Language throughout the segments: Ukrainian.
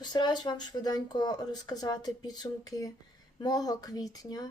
Постараюсь вам швиденько розказати підсумки мого квітня.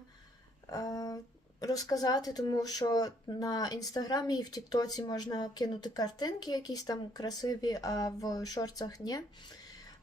Е, Розказати, тому що на інстаграмі і в Тіктоці можна кинути картинки, якісь там красиві, а в шорцах ні.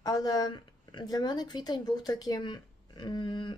Але для мене квітень був таким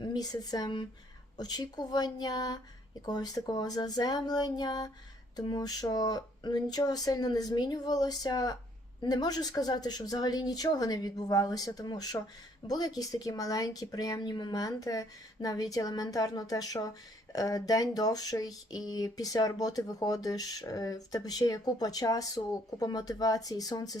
місяцем очікування, якогось такого заземлення, тому що ну, нічого сильно не змінювалося. Не можу сказати, що взагалі нічого не відбувалося, тому що були якісь такі маленькі, приємні моменти, навіть елементарно те, що е, день довший, і після роботи виходиш, е, в тебе ще є купа часу, купа мотивації, сонце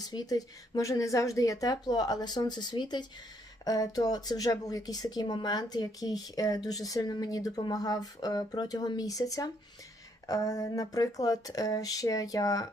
світить. Може, не завжди є тепло, але сонце світить. Е, то це вже був якийсь такий момент, який е, дуже сильно мені допомагав е, протягом місяця. Е, Наприклад, е, ще я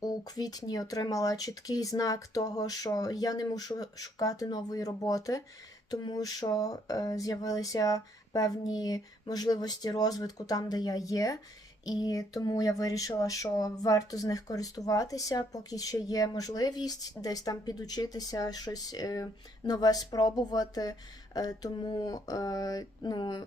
у квітні отримала чіткий знак того, що я не мушу шукати нової роботи, тому що е, з'явилися певні можливості розвитку там, де я є. І тому я вирішила, що варто з них користуватися, поки ще є можливість десь там підучитися, щось е, нове спробувати. Е, тому е, ну,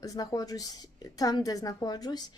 знаходжусь там, де знаходжусь.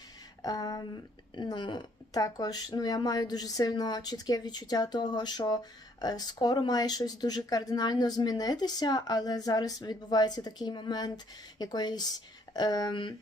Ем, ну, також ну, я маю дуже сильно чітке відчуття того, що е, скоро має щось дуже кардинально змінитися, але зараз відбувається такий момент якоїсь. Ем,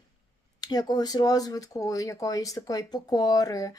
якогось розвитку, якоїсь такої покори.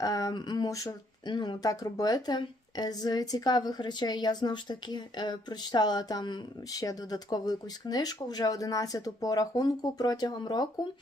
Е, мушу ну, так робити. Е, З цікавих речей я знову ж таки е, прочитала там ще додаткову якусь книжку, вже 11 по рахунку протягом року.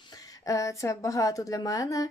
Е, Це багато для мене.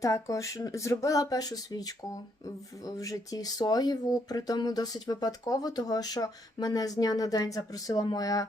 Також зробила першу свічку в, житті соєву, при тому досить випадково, того що мене з дня на день запросила моя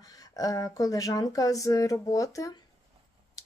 колежанка з роботи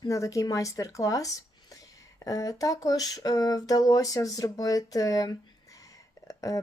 на такий майстер-клас. Також вдалося зробити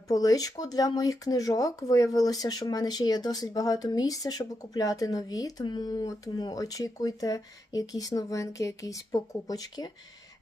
поличку для моїх книжок. Виявилося, що в мене ще є досить багато місця, щоб купляти нові, тому, тому очікуйте якісь новинки, якісь покупочки.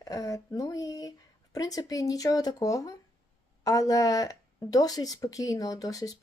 Е, Ну і, в принципі, нічого такого, але досить спокійно, досить спокійно.